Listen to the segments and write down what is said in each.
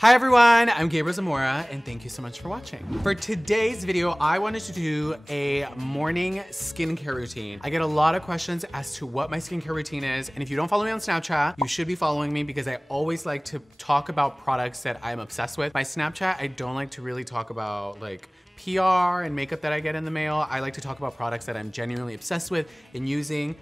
Hi everyone, I'm Gabriel Zamora and thank you so much for watching. For today's video, I wanted to do a morning skincare routine. I get a lot of questions as to what my skincare routine is and if you don't follow me on Snapchat, you should be following me because I always like to talk about products that I'm obsessed with. My Snapchat, I don't like to really talk about like PR and makeup that I get in the mail. I like to talk about products that I'm genuinely obsessed with and using.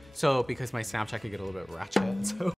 So because my Snapchat could get a little bit ratchet, so.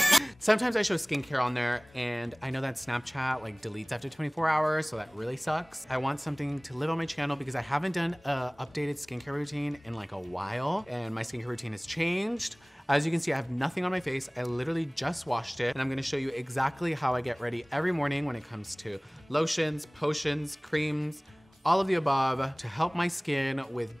Sometimes I show skincare on there and I know that Snapchat like deletes after 24 hours, so that really sucks. I want something to live on my channel because I haven't done a updated skincare routine in like a while and my skincare routine has changed. As you can see, I have nothing on my face. I literally just washed it and I'm gonna show you exactly how I get ready every morning when it comes to lotions, potions, creams, all of the above to help my skin with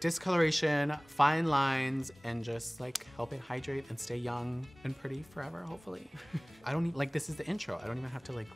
discoloration, fine lines, and just like help it hydrate and stay young and pretty forever, hopefully. I don't even, like this is the intro. I don't even have to like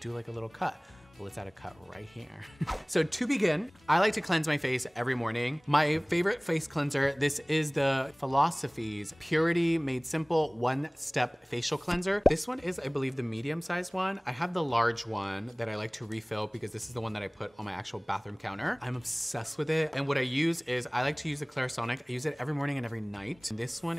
do like a little cut let's add a cut right here. so to begin, I like to cleanse my face every morning. My favorite face cleanser, this is the Philosophy's Purity Made Simple One Step Facial Cleanser. This one is, I believe, the medium sized one. I have the large one that I like to refill because this is the one that I put on my actual bathroom counter. I'm obsessed with it. And what I use is, I like to use the Clarisonic. I use it every morning and every night. And this one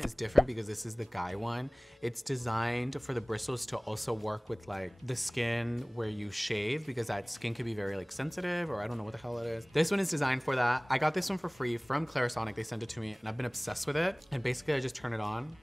is different because this is the guy one. It's designed for the bristles to also work with like the skin where you shave because that skin can be very like sensitive or I don't know what the hell it is. This one is designed for that. I got this one for free from Clarisonic. They sent it to me and I've been obsessed with it. And basically I just turn it on.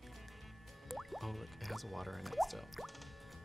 Oh, look, it has water in it still.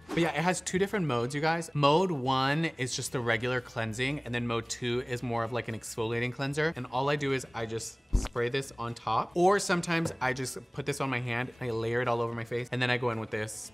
But yeah, it has two different modes, you guys. Mode one is just the regular cleansing, and then mode two is more of like an exfoliating cleanser. And all I do is I just spray this on top, or sometimes I just put this on my hand, I layer it all over my face, and then I go in with this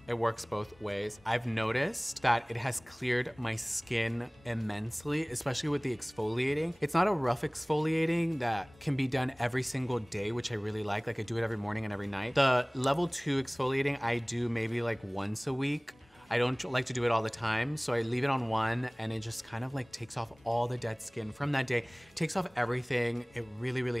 it works both ways. I've noticed that it has cleared my skin immensely, especially with the exfoliating. It's not a rough exfoliating that can be done every single day, which I really like. Like I do it every morning and every night. The level two exfoliating I do maybe like once a week. I don't like to do it all the time, so I leave it on one and it just kind of like takes off all the dead skin from that day. takes off everything. It really, really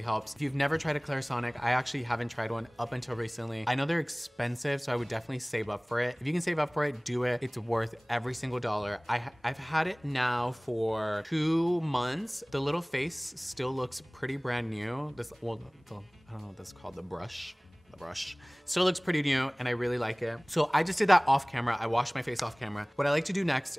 helps. If you've never tried a Clarisonic, I actually haven't tried one up until recently. I know they're expensive, so I would definitely save up for it. If you can save up for it, do it. It's worth every single dollar. I, I've had it now for two months. The little face still looks pretty brand new. This, well, the, I don't know what this is called, the brush the brush. Still looks pretty new and I really like it. So I just did that off camera. I washed my face off camera. What I like to do next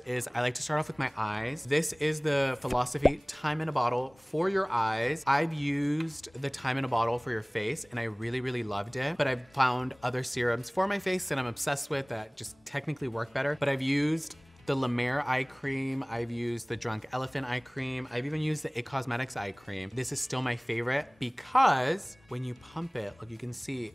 is I like to start off with my eyes. This is the Philosophy Time in a Bottle for your eyes. I've used the Time in a Bottle for your face and I really, really loved it. But I've found other serums for my face that I'm obsessed with that just technically work better. But I've used the La Mer eye cream. I've used the Drunk Elephant eye cream. I've even used the It Cosmetics eye cream. This is still my favorite because when you pump it, like you can see,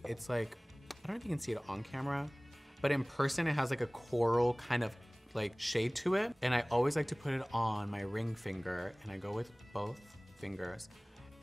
it's like, I don't know if you can see it on camera, but in person it has like a coral kind of like shade to it. And I always like to put it on my ring finger and I go with both fingers.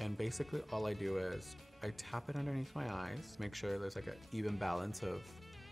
And basically all I do is I tap it underneath my eyes, make sure there's like an even balance of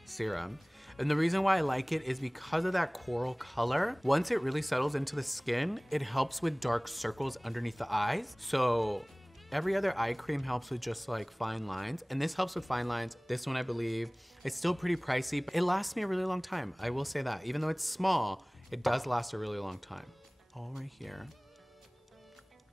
serum. And the reason why I like it is because of that coral color. Once it really settles into the skin, it helps with dark circles underneath the eyes. So every other eye cream helps with just like fine lines. And this helps with fine lines. This one, I believe, it's still pretty pricey. But it lasts me a really long time. I will say that. Even though it's small, it does last a really long time. All right here.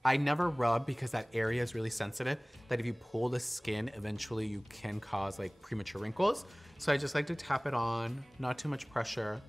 I never rub because that area is really sensitive that if you pull the skin, eventually you can cause like premature wrinkles. So I just like to tap it on, not too much pressure,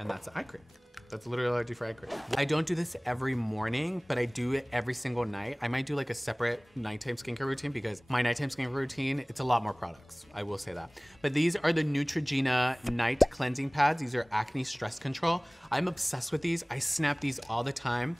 and that's eye cream. That's literally all I do for eye cream. I don't do this every morning, but I do it every single night. I might do like a separate nighttime skincare routine because my nighttime skincare routine, it's a lot more products. I will say that. But these are the Neutrogena Night Cleansing Pads. These are acne stress control. I'm obsessed with these. I snap these all the time.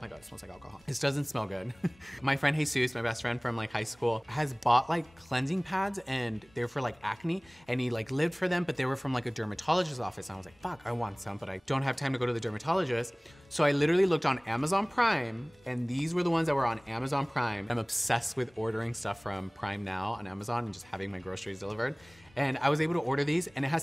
My God, it smells like alcohol. This doesn't smell good. my friend Jesus, my best friend from like high school, has bought like cleansing pads and they're for like acne and he like lived for them, but they were from like a dermatologist's office. And I was like, fuck, I want some, but I don't have time to go to the dermatologist. So I literally looked on Amazon Prime and these were the ones that were on Amazon Prime. I'm obsessed with ordering stuff from Prime now on Amazon and just having my groceries delivered. And I was able to order these and it has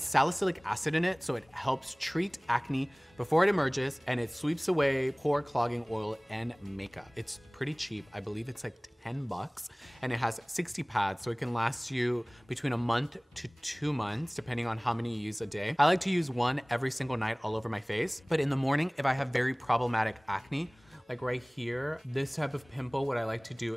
salicylic acid in it, so it helps treat acne before it emerges and it sweeps away pore clogging oil and makeup. It's pretty cheap. I believe it's like 10 bucks and it has 60 pads so it can last you between a month to two months depending on how many you use a day. I like to use one every single night all over my face but in the morning if I have very problematic acne like right here, this type of pimple, what I like to do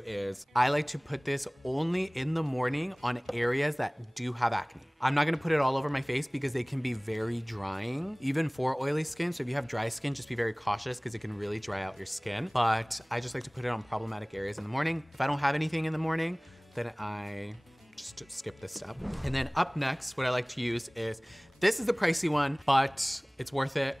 is I like to put this only in the morning on areas that do have acne. I'm not gonna put it all over my face because they can be very drying, even for oily skin. So if you have dry skin, just be very cautious because it can really dry out your skin. But I just like to put it on problematic areas in the morning. If I don't have anything in the morning, then I just skip this step. And then up next, what I like to use is this is the pricey one, but it's worth it.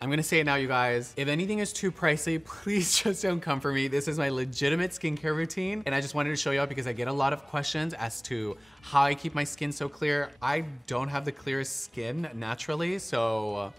I'm gonna say it now, you guys. If anything is too pricey, please just don't come for me. This is my legitimate skincare routine. And I just wanted to show y'all because I get a lot of questions as to how I keep my skin so clear. I don't have the clearest skin naturally, so, uh,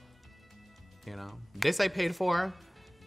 you know. This I paid for.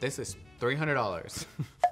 This is $300.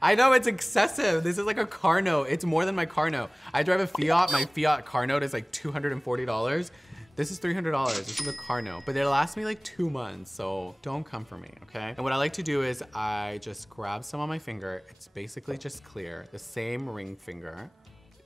I know it's excessive. This is like a car note. It's more than my car note. I drive a Fiat. My Fiat car note is like $240. This is $300. This is a car note, but it'll last me like two months, so don't come for me, okay? And what I like to do is I just grab some on my finger. It's basically just clear, the same ring finger.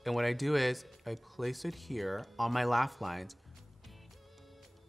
And what I do is I place it here on my laugh lines.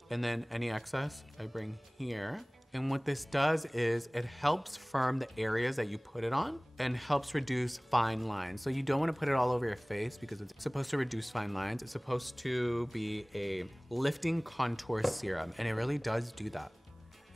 And then any excess I bring here and what this does is it helps firm the areas that you put it on and helps reduce fine lines. So you don't wanna put it all over your face because it's supposed to reduce fine lines. It's supposed to be a lifting contour serum and it really does do that.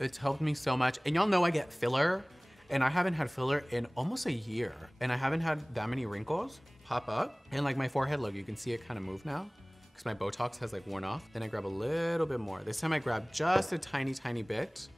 It's helped me so much. And y'all know I get filler and I haven't had filler in almost a year and I haven't had that many wrinkles pop up. And like my forehead, look, you can see it kind of move now because my Botox has like worn off. Then I grab a little bit more. This time I grab just a tiny, tiny bit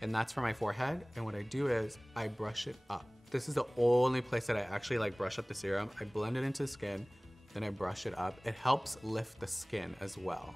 and that's for my forehead. And what I do is I brush it up. This is the only place that I actually like brush up the serum. I blend it into the skin, then I brush it up. It helps lift the skin as well.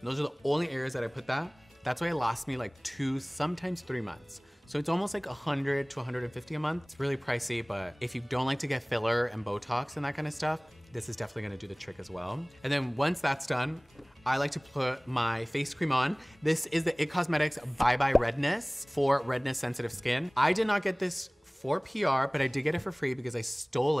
And those are the only areas that I put that. That's why it lasts me like two, sometimes three months. So it's almost like 100 to 150 a month. It's really pricey, but if you don't like to get filler and Botox and that kind of stuff, this is definitely gonna do the trick as well. And then once that's done, I like to put my face cream on. This is the IT Cosmetics Bye Bye Redness for redness sensitive skin. I did not get this for PR, but I did get it for free because I stole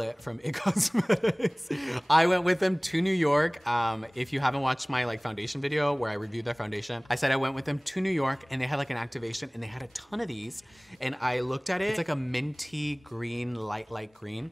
it from IT Cosmetics. I went with them to New York. Um, if you haven't watched my like foundation video where I reviewed their foundation, I said I went with them to New York and they had like an activation and they had a ton of these. And I looked at it, it's like a minty green, light, light green.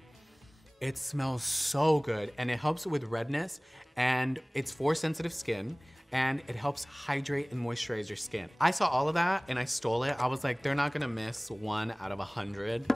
It smells so good and it helps with redness and it's for sensitive skin and it helps hydrate and moisturize your skin. I saw all of that and I stole it. I was like, they're not gonna miss one out of a hundred.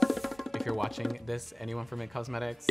If you're watching this, anyone from IT Cosmetics,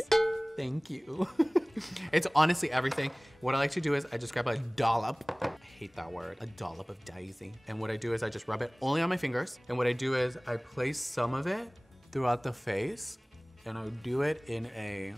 thank you. it's honestly everything. What I like to do is I just grab a dollop, I hate that word, a dollop of Daisy. And what I do is I just rub it only on my fingers. And what I do is I place some of it throughout the face and I would do it in a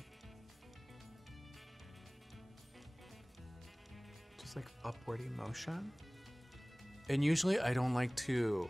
just like upwardy motion. And usually I don't like to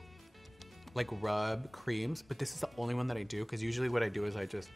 like rub creams, but this is the only one that I do because usually what I do is I just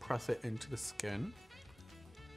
press it into the skin.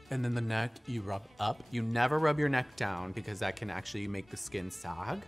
And then the neck you rub up. You never rub your neck down because that can actually make the skin sag.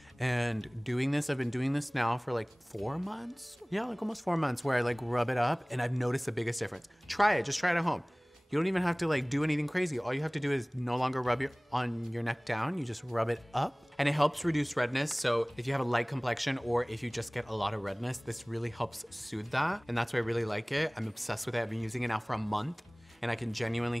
And doing this, I've been doing this now for like four months. Yeah, like almost four months where I like rub it up and I've noticed the biggest difference. Try it, just try it at home. You don't even have to like do anything crazy. All you have to do is no longer rub your on your neck down. You just rub it up and it helps reduce redness. So if you have a light complexion or if you just get a lot of redness, this really helps soothe that. And that's why I really like it. I'm obsessed with it. I've been using it now for a month and I can genuinely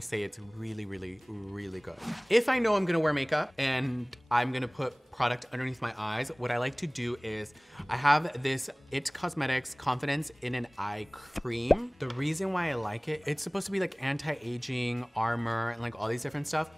say it's really, really, really good. If I know I'm gonna wear makeup and I'm gonna put product underneath my eyes, what I like to do is I have this IT Cosmetics Confidence in an Eye Cream. The reason why I like it, it's supposed to be like anti-aging, armor, and like all these different stuff.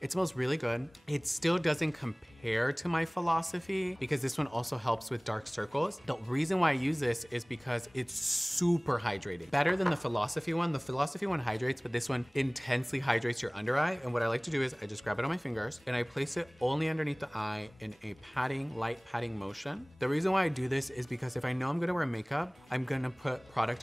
It smells really good. It still doesn't compare to my philosophy because this one also helps with dark circles. The reason why I use this is because it's super hydrating. Better than the philosophy one. The philosophy one hydrates, but this one intensely hydrates your under eye. And what I like to do is I just grab it on my fingers and I place it only underneath the eye in a padding, light padding motion. The reason why I do this is because if I know I'm gonna wear makeup, I'm gonna put product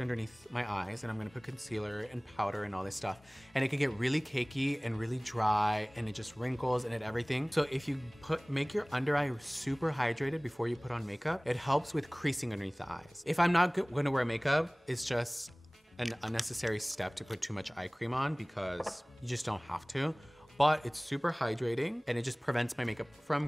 underneath my eyes and I'm gonna put concealer and powder and all this stuff. And it can get really cakey and really dry and it just wrinkles and it everything. So if you put make your under eye super hydrated before you put on makeup, it helps with creasing underneath the eyes. If I'm not gonna wear makeup, it's just an unnecessary step to put too much eye cream on because you just don't have to but it's super hydrating and it just prevents my makeup from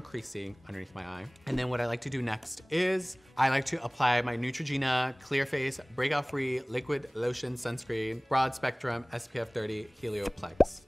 creasing underneath my eye. And then what I like to do next is I like to apply my Neutrogena Clear Face Breakout Free Liquid Lotion Sunscreen Broad Spectrum SPF 30 Helioplex.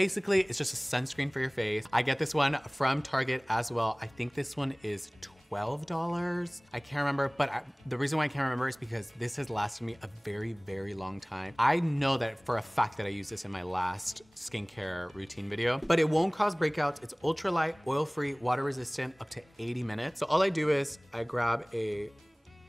Basically, it's just a sunscreen for your face. I get this one from Target as well. I think this one is $12. I can't remember, but I, the reason why I can't remember is because this has lasted me a very, very long time. I know that for a fact that I used this in my last skincare routine video, but it won't cause breakouts. It's ultra light, oil-free, water resistant, up to 80 minutes. So all I do is I grab a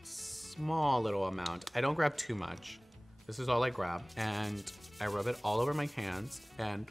small little amount. I don't grab too much. This is all I grab and I rub it all over my hands and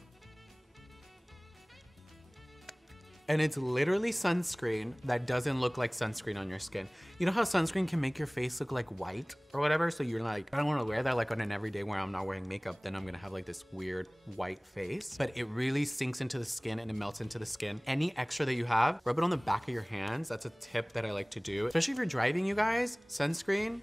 and it's literally sunscreen that doesn't look like sunscreen on your skin. You know how sunscreen can make your face look like white or whatever? So you're like, I don't wanna wear that like on an everyday where I'm not wearing makeup, then I'm gonna have like this weird white face. But it really sinks into the skin and it melts into the skin. Any extra that you have, rub it on the back of your hands. That's a tip that I like to do. Especially if you're driving, you guys, sunscreen,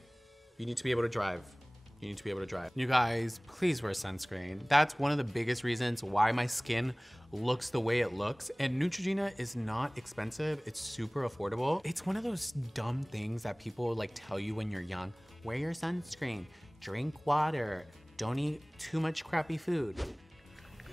you need to be able to drive you need to be able to drive. You guys, please wear sunscreen. That's one of the biggest reasons why my skin looks the way it looks. And Neutrogena is not expensive. It's super affordable. It's one of those dumb things that people like tell you when you're young. Wear your sunscreen, drink water, don't eat too much crappy food.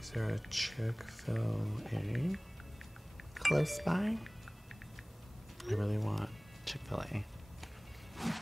Is there a Chick-fil-A close by? I really want Chick-fil-A.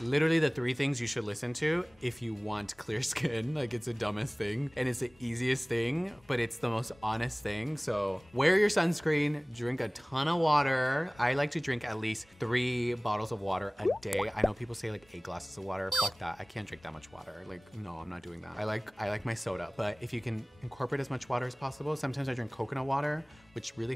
Literally the three things you should listen to if you want clear skin. Like it's the dumbest thing and it's the easiest thing, but it's the most honest thing. So wear your sunscreen, drink a ton of water. I like to drink at least three bottles of water a day. I know people say like eight glasses of water. Fuck that. I can't drink that much water. Like, no, I'm not doing that. I like, I like my soda, but if you can incorporate as much water as possible, sometimes I drink coconut water, which really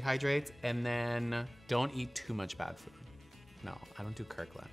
hydrates, and then don't eat too much bad food. No, I don't do Kirkland.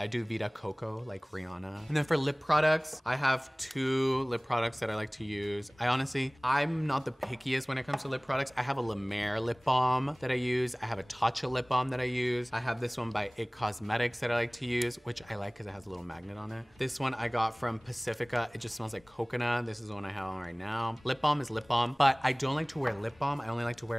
I do Vita Coco like Rihanna. And then for lip products, I have two lip products that I like to use. I honestly, I'm not the pickiest when it comes to lip products. I have a La Mer lip balm that I use. I have a Tatcha lip balm that I use. I have this one by IT Cosmetics that I like to use, which I like because it has a little magnet on it. This one I got from Pacifica. It just smells like coconut. This is the one I have on right now. Lip balm is lip balm, but I don't like to wear lip balm. I only like to wear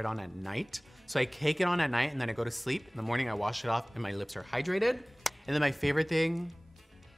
it on at night. So I cake it on at night and then I go to sleep. In the morning, I wash it off and my lips are hydrated. And then my favorite thing,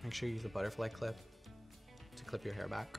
make sure you use a butterfly clip to clip your hair back.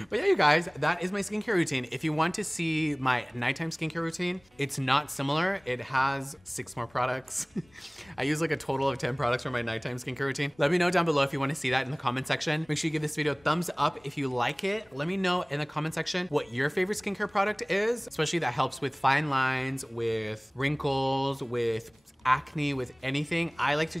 But yeah, you guys, that is my skincare routine. If you want to see my nighttime skincare routine, it's not similar. It has six more products. I use like a total of 10 products for my nighttime skincare routine. Let me know down below if you want to see that in the comment section. Make sure you give this video a thumbs up if you like it. Let me know in the comment section what your favorite skincare product is, especially that helps with fine lines, with wrinkles, with acne, with anything. I like to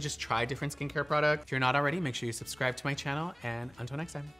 just try different skincare products. If you're not already, make sure you subscribe to my channel and until next time.